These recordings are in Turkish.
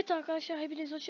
Evet arkadaşlar hepiniz hoş...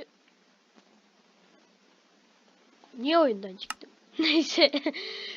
Niye oyundan çıktım? Neyse.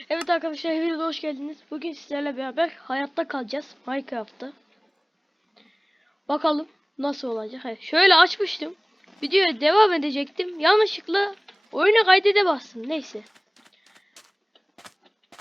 evet arkadaşlar hepiniz hoş geldiniz. Bugün sizlerle beraber hayatta kalacağız Minecraft'ta. Bakalım nasıl olacak. Evet, şöyle açmıştım. Videoya devam edecektim. Yanlışlıkla oyuna kaydede bastım. Neyse.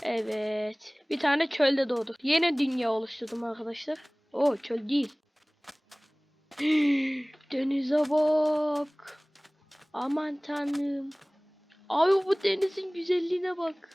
Evet. Bir tane çölde doğduk. Yeni dünya oluşturdum arkadaşlar. O çöl değil. Denize bak. Aman tanrım. Abi bu denizin güzelliğine bak.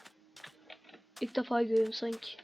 İlk defa görüyorum sanki.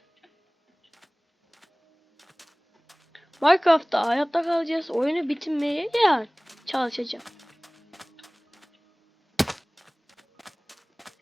Minecraft'ta hayatta kalacağız. Oyunu bitirmeye yani çalışacağım.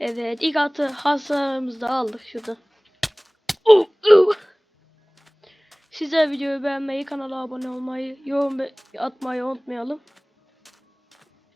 Evet ilk atı hasarımızı aldık şurada. Size videoyu beğenmeyi, kanala abone olmayı, yorum atmayı unutmayalım.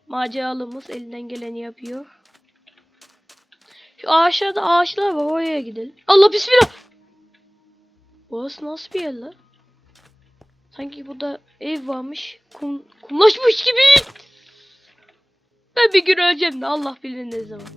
Maceralımız elinden geleni yapıyor. Şu ağaçlarda ağaçlar var oraya gidelim. Allah bismillah. Burası nasıl bir yer lan? Sanki burada ev varmış. Kum, kumlaşmış gibi. Ben bir gün öleceğim de Allah bilir ne zaman.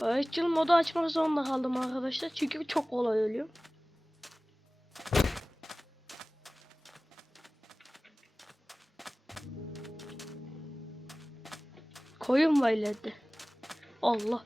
Barışçıl modu açmak zorunda kaldım arkadaşlar. Çünkü çok kolay ölüyor. Koyun var. Allah.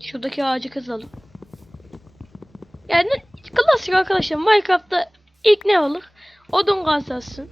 Şuradaki ağacı kazalım. Yani klasik arkadaşlar Minecraft'ta ilk ne olur? Odun kazarsın.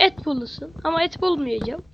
Et bulursun. Ama et bulmayacağım.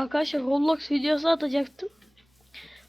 Arkadaşlar Roblox videosu atacaktım.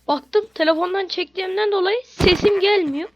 Baktım telefondan çektiğimden dolayı sesim gelmiyor.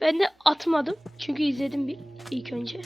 Ben de atmadım. Çünkü izledim bir ilk önce.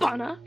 Bana.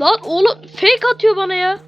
Lan oğlum fake atıyor bana ya.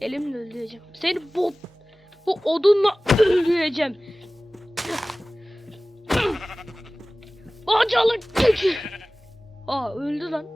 Elimle öldüreceğim. Seni bu bu odunla öldüreceğim. Bacalı gücü. Aa öldü lan.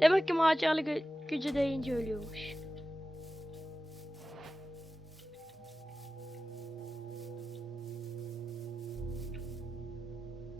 Demek ki maceralı gü gücü deyince ölüyormuş.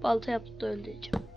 Balta yaptı da öldüreceğim.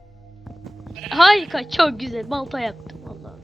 Harika çok güzel balta yaptım valla.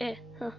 E ha.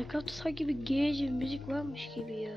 Minecraft'ta sanki bir gece müzik varmış gibi ya.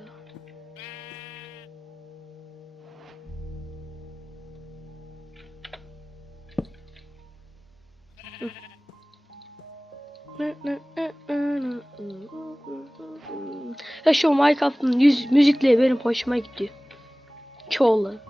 Ya şu Minecraft'ın yüz müzikleri benim hoşuma gidiyor. Çoğuları.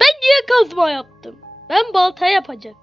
Ben niye kazma yaptım? Ben balta yapacaktım.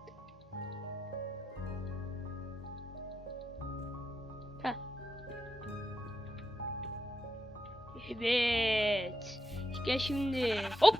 Gel şimdi. Hop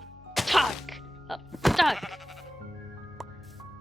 tak. Hop tak.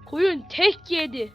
Koyun tek yedi.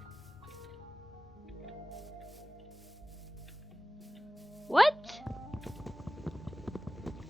What?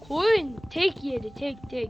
Koyun tek yedi tek tek.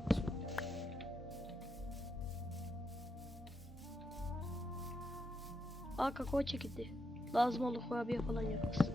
Aa kakao çekildi. Lazım olur kurabiye falan yaparız.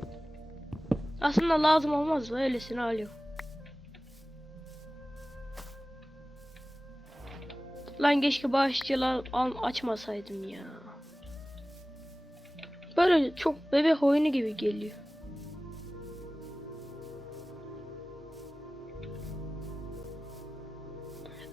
Aslında lazım olmaz öylesine alıyor. Lan keşke bağışçılar açmasaydım ya. Böyle çok bebek oyunu gibi geliyor.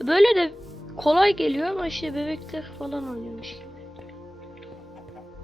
Böyle de kolay geliyor ama işte bebekler falan oynuyormuş gibi.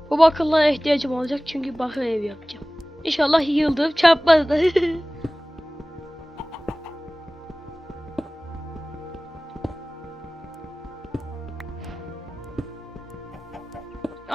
Bu bakırlara ihtiyacım olacak çünkü bakır ev yapacağım. İnşallah yıldırım çarpmaz da.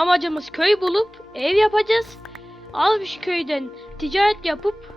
Amacımız köy bulup ev yapacağız. Az bir köyden ticaret yapıp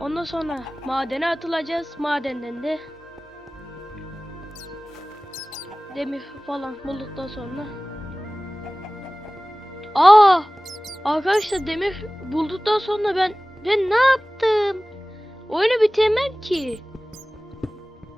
ondan sonra madene atılacağız. Madenden de demir falan bulduktan sonra. Aa! Arkadaşlar demir bulduktan sonra ben ben ne yaptım? Oyunu bitiremem ki.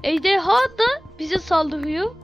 Ejderha da bize saldırıyor.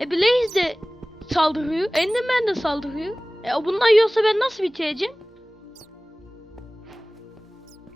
E Blaze de saldırıyor. Enderman de saldırıyor. E o bunlar yiyorsa ben nasıl bitireceğim?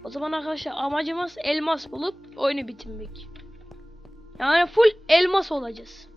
O zaman arkadaşlar amacımız elmas bulup oyunu bitirmek. Yani full elmas olacağız.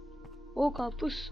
O kapus.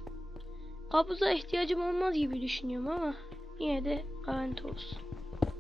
Kapusa ihtiyacım olmaz gibi düşünüyorum ama yine de garanti olsun.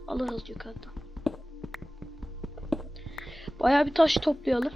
Alırız yukarıdan. Bayağı bir taş toplayalım.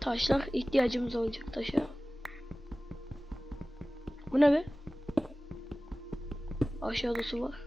Taşlar ihtiyacımız olacak taşa. Bu ne be? Aşağıda su var.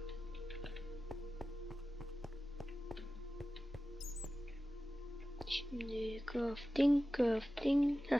Şimdi crafting, crafting. Heh.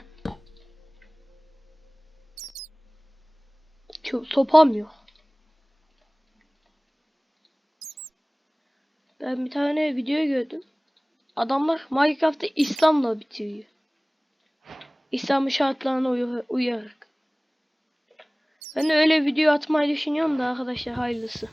Sopam yok. Ben bir tane video gördüm. Adamlar Minecraft'ı İslam'la bitiriyor. İslam'ın şartlarına uy- uyarak. Ben de öyle video atmayı düşünüyorum da arkadaşlar hayırlısı.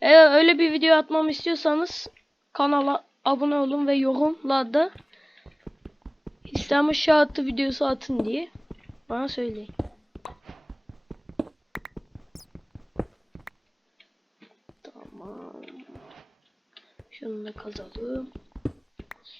Eğer öyle bir video atmamı istiyorsanız kanala abone olun ve yorumlarda İslam'ın şartı videosu atın diye bana söyleyin. Tamam. Şunu da kazalım.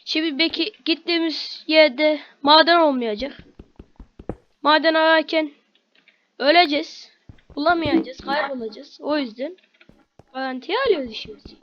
Şimdi belki gittiğimiz yerde maden olmayacak. Maden ararken öleceğiz. Bulamayacağız, kaybolacağız. O yüzden garantiye alıyoruz işimizi.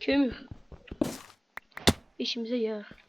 Kömür. İşimize yarar.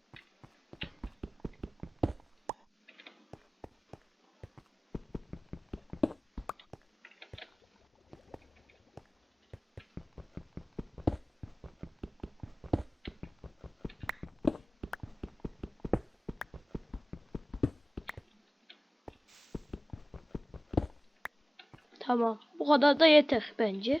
Tamam. Bu kadar da yeter bence.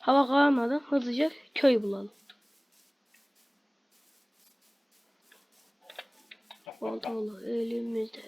Hava kararmadan hızlıca köy bulalım. Baltalı elimizde.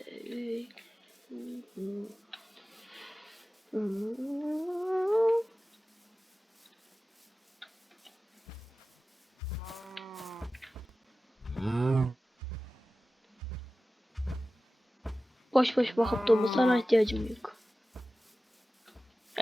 Boş boş bakıp durma sana ihtiyacım yok.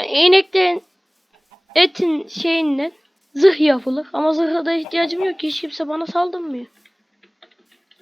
Yani ineklerin etin şeyinden zırh yapılır ama zırha da ihtiyacım yok ki hiç kimse bana saldırmıyor.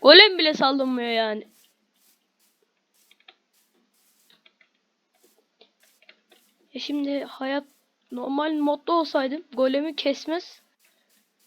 Golem bile saldırmıyor yani. Ya şimdi hayat normal modda olsaydım golemi kesmez.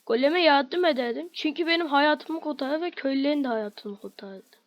Goleme yardım ederdim. Çünkü benim hayatımı kurtardı ve köylülerin de hayatını kurtardı.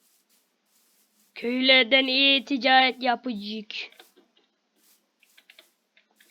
Köylerden iyi ticaret yapacak.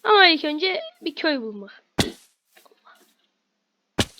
Ama ilk önce bir köy bulmak.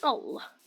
Allah.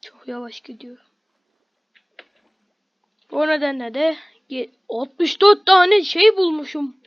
Çok yavaş gidiyor. O nedenle de ge- 64 tane şey bulmuşum.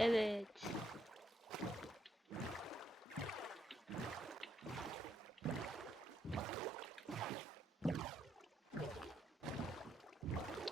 Evet.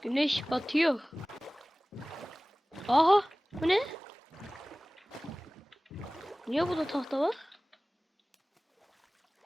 Güneş batıyor. Aha, bu ne? Niye burada tahta var?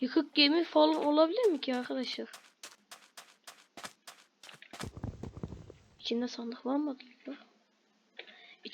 Yıkık gemi falan olabilir mi ki arkadaşlar? İçinde sandık var mı? acaba?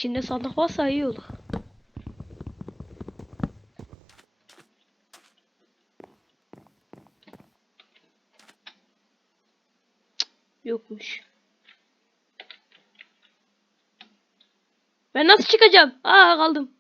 İçinde sandık varsa iyi olur. Yokmuş. Ben nasıl çıkacağım? Aa kaldım.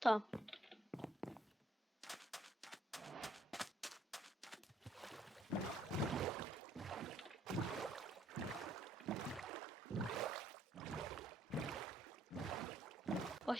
Tamam.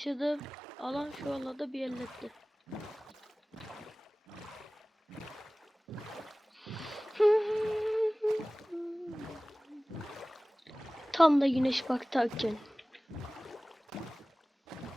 Başladığım alan şu alanda bir elletti. Tam da güneş baktarken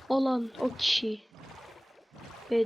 olan o kişi ve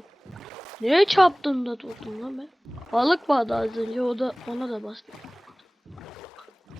neye çarptım da durdum lan ben? Balık vardı az önce o da ona da bastım.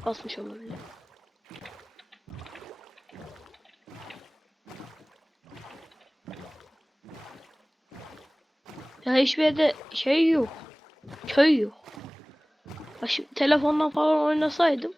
Basmış olabilir. Ya hiçbir yerde şey yok. Köy yok. Ya şimdi telefondan falan oynasaydım.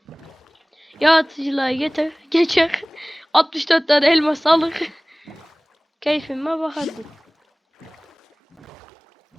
Yaratıcılığa getir, geçer. 64 tane elmas alır. Keyfime bakardım.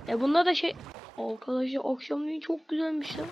Ya bunda da şey... Arkadaşlar akşamleyin çok güzelmiş lan.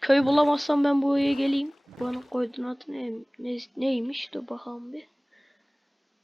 Köy bulamazsam ben buraya geleyim. Buranın koordinatı ne, ne, neymiş? Dur bakalım bir.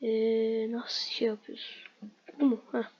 Ee, nasıl şey yapıyoruz? Bu mu? Heh.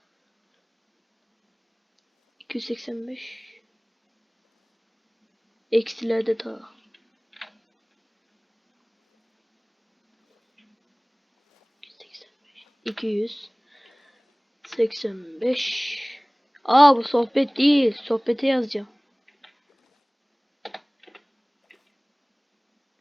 285 Eksilerde ta. İki yüz seksen beş. Aa bu sohbet değil. Sohbete yazacağım.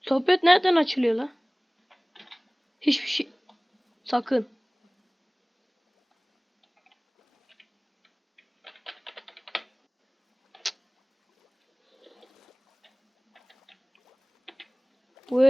Sohbet nereden açılıyor lan? Hiçbir şey. Sakın.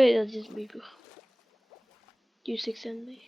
Buraya yazacağız mecbur. 285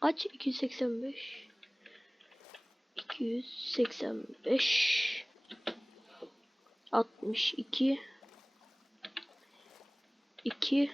Kaç? 285 285 62 2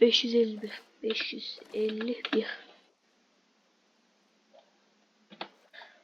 551 551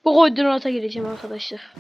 Bu koordinata gireceğim arkadaşlar.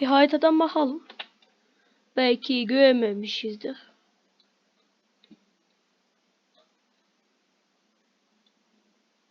Bir haritadan bakalım. Belki görememişizdir.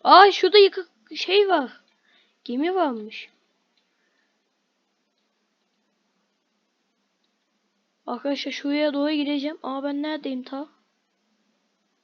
Aa şurada yıkık şey var. Gemi varmış. Arkadaşlar şuraya doğru gideceğim. Aa ben neredeyim ta?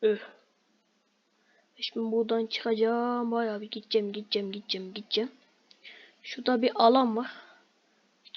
Öh. Şimdi buradan çıkacağım. Bayağı bir gideceğim, gideceğim, gideceğim, gideceğim. Şurada bir alan var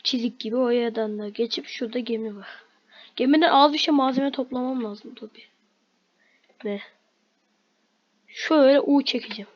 çizik gibi o yerden de geçip şurada gemi var. Gemiden az bir şey malzeme toplamam lazım tabi. Ve şöyle U çekeceğim.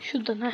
Şuradan ha.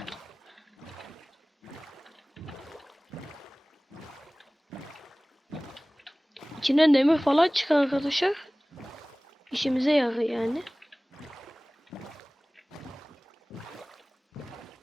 İçinden demir falan çıkar arkadaşlar. İşimize yarar yani.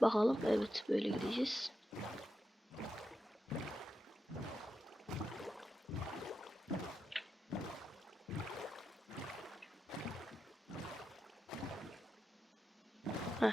Bakalım. Evet böyle gideceğiz. Heh.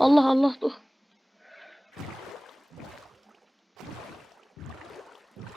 Allah Allah dur.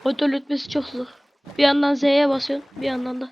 Kontrol etmesi çok zor. Bir yandan Z'ye basıyorsun. Bir yandan da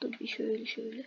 dur bir şöyle şöyle.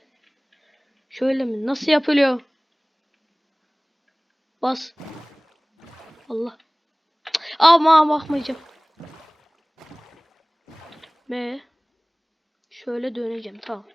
Şöyle mi? Nasıl yapılıyor? Bas. Allah. Ama bakmayacağım. Ve şöyle döneceğim. Tamam.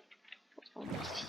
Olmaz.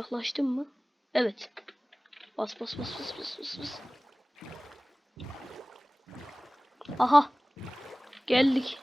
Yaklaştım mı? Evet. Bas bas bas bas bas bas bas. Aha. Geldik.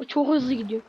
O çok hızlı gidiyor.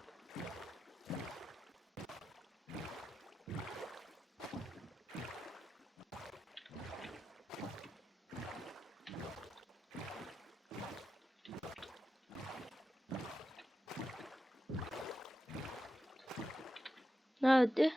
Nerede?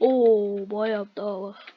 Oo bayağı daha var.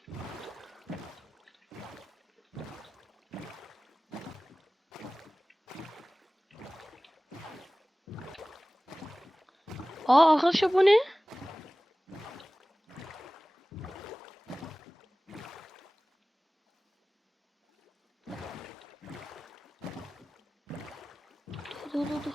Aa arkadaşlar bu ne? Dur dur dur dur.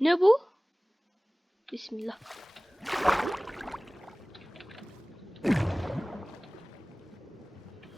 Ne bu? Bismillah.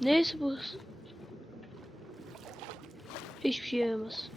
Neyse bu? Hiçbir şey yaramaz.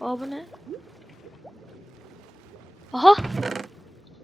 Aa bu ne? Aha!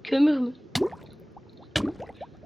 Kömür mü?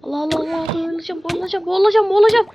Allah Allah Allah boğulacağım boğulacağım boğulacağım boğulacağım.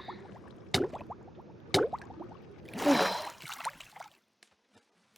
Oh.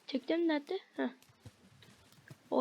Teknem nerede? Heh.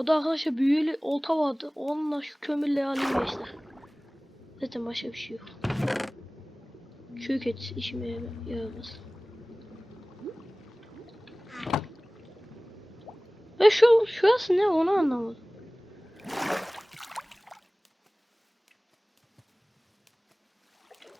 O da arkadaşlar büyülü olta vardı. Onunla şu kömürleri alayım gençler. Zaten başka bir şey yok. Çürük et işime yaramaz. Ve şu şurası ne onu anlamadım.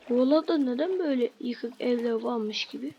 Buralarda neden böyle yıkık evler varmış gibi?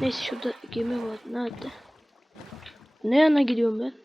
Neyse şurada gemi var. Nerede? Ne yana gidiyorum ben?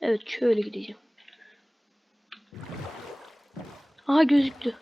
Evet şöyle gideceğim. Aha gözüktü.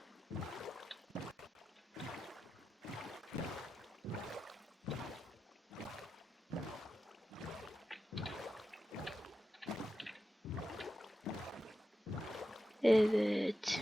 Evet.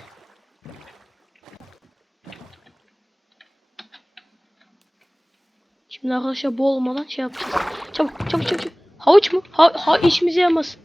Şimdi arkadaşlar bu olmadan şey yapacağız. Çabuk çabuk çabuk. çabuk. Havuç mu? Ha, ha işimize yaramaz.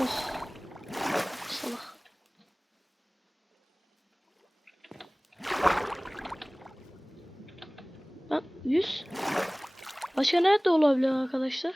Oh. Salak. Ha, 100. Başka nerede olabilir arkadaşlar?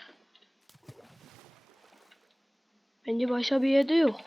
Bence başka bir yerde yok.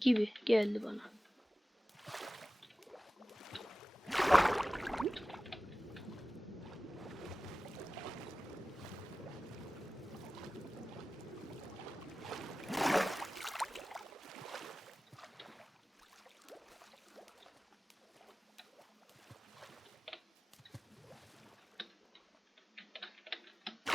Gibi geldi bana.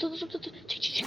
Tamam tamam tamam tamam. Çık çık çık.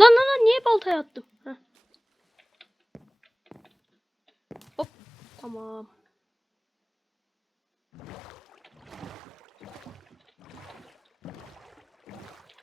Lan lan lan niye baltaya attım? Heh. Hop. Tamam.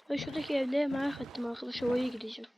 Ben şuradaki evde merak ettim arkadaşlar oraya gideceğim.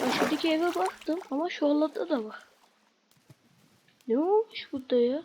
Ben şuradaki eve baktım ama şu alanda da var. Ne olmuş burada ya?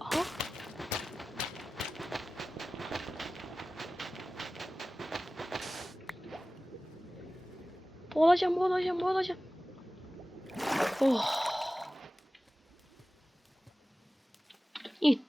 Aha. Boğulacağım, boğulacağım, boğulacağım. Oh. İn.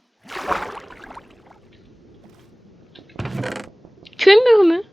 Kömür mü?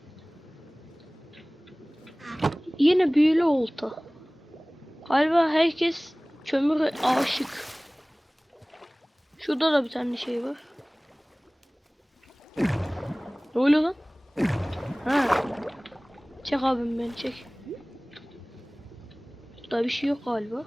Yine büyülü olta. Galiba herkes kömüre aşık. Şurada da bir tane şey var. Ne oluyor lan? Ha. Çek abim beni çek. Burada bir şey yok galiba.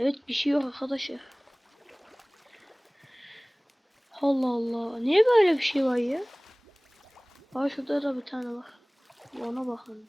Evet bir şey yok arkadaşlar. Allah Allah. Niye böyle bir şey var ya? Aa şurada da bir tane var. Ona bakın.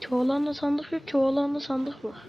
Çoğalanda sandık yok. Çoğalanda sandık var.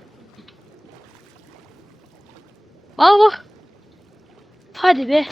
Bak bak. Hadi be.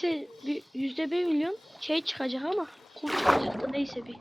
E, Kesin bir yüzde bir milyon şey çıkacak ama kul çıkacak da neyse bir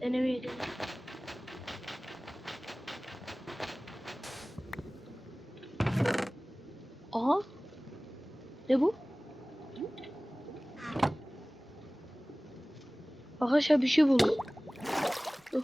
denemeyelim. Aha. Ne bu? Arkadaşlar bir şey buldum. Dur.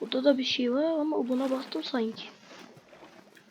Burada da bir şey var ama buna bastım sanki.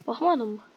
Bakmadın mı?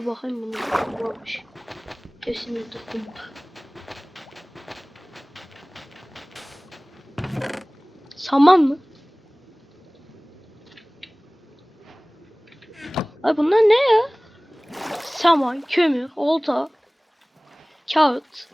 Dur bakayım bunu varmış. Kesinlikle kumar. Saman mı? Ay bunlar ne ya? Saman, kömür, olta, kağıt.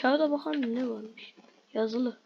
Kağıda bakalım ne varmış. Yazılı.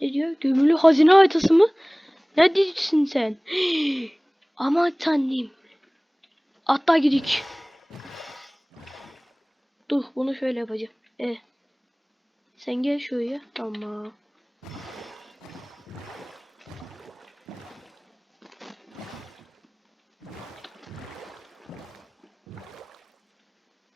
Ne diyor? Gömülü hazine haritası mı? Ne diyorsun sen? Aman tanrım. Atla gidik. Dur bunu şöyle yapacağım. E. Sen gel şuraya. Tamam.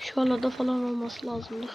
Şu arada falan olması lazımdı.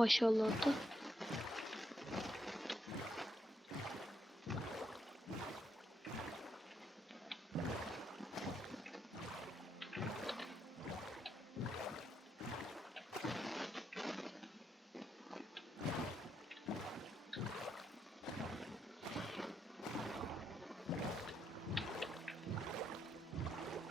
Çok aşağılarda.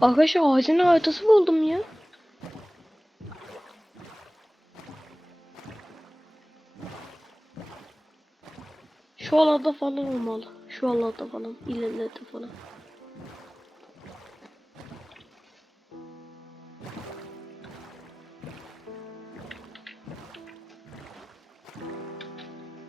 Arkadaşlar ağacın haritası buldum ya. Şu alanda falan olmalı. Şu alanda falan. ilerlerde falan.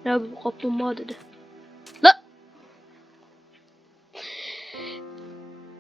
Ya bu kaplumbağa dedi. La!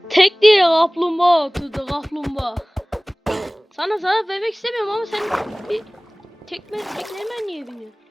Tek diye kaplumbağa oturdu kaplumbağa. Sana zarar vermek istemiyorum ama sen bir tekme tekneme niye biniyorsun?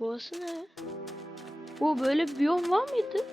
Burası ne? Bu böyle bir biyom var mıydı?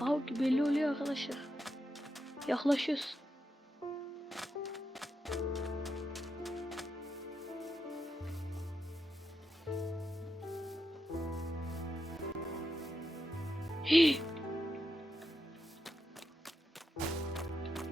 Aha belli oluyor arkadaşlar. Yaklaşıyoruz. Hii.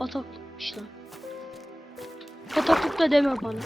Bataklıkmış lan. Bataklık da deme bana.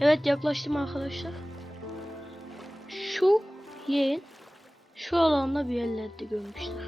Evet yaklaştım arkadaşlar. Şu yeğen şu alanda bir yerlerde görmüşler.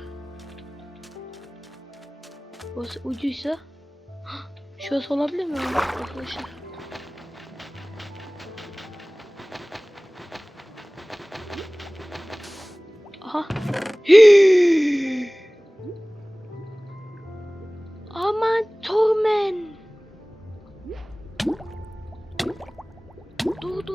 Burası ucuysa şurası olabilir mi arkadaşlar?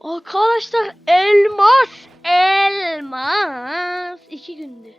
Arkadaşlar elmas elmas iki günde.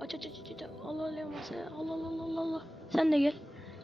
Aç aç aç aç. Allah Allah elmas Allah Allah Allah Allah. Sen de gel.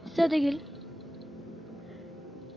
Size de. Gel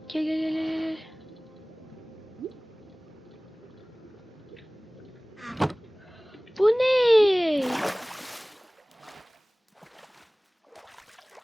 gel gel gel. gel. Bu ne?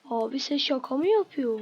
Abi sen şaka mı yapıyor?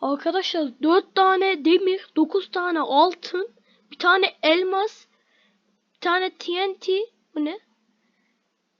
Arkadaşlar 4 tane demir, 9 tane altın, bir tane elmas, bir tane TNT, bu ne?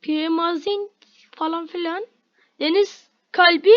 Primazin falan filan, deniz kalbi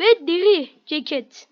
ve deri ceket.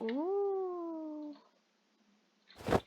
Oo.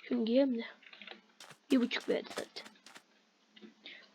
Şunu giyeyim de. Bir buçuk verdi zaten.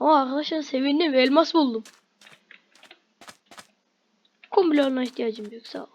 Ama arkadaşlar sevindim. Elmas buldum. Kombilerine ihtiyacım yok. Sağ ol.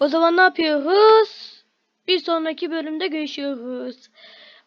O zaman ne yapıyoruz? Bir sonraki bölümde görüşürüz.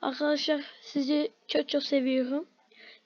Arkadaşlar sizi çok çok seviyorum.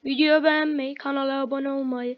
Videoyu beğenmeyi, kanala abone olmayı,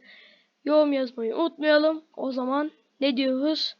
yorum yazmayı unutmayalım. O zaman ne diyoruz?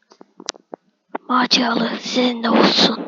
Maceralı sizinle olsun.